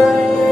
Amen.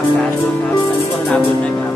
ครับสาธุครับอนุโมทนาบุญนะครับ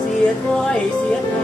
เสียถ้อยเสียคำ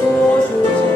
ชู้ชูเช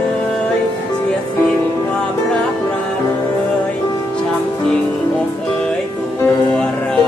ยเสียสิ้นความรักราเลยช้ำจริงบ่เคยกลัวเรา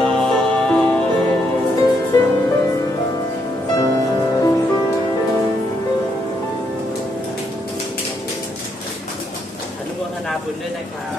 อนุโมทนาบุญด้วยนะครับ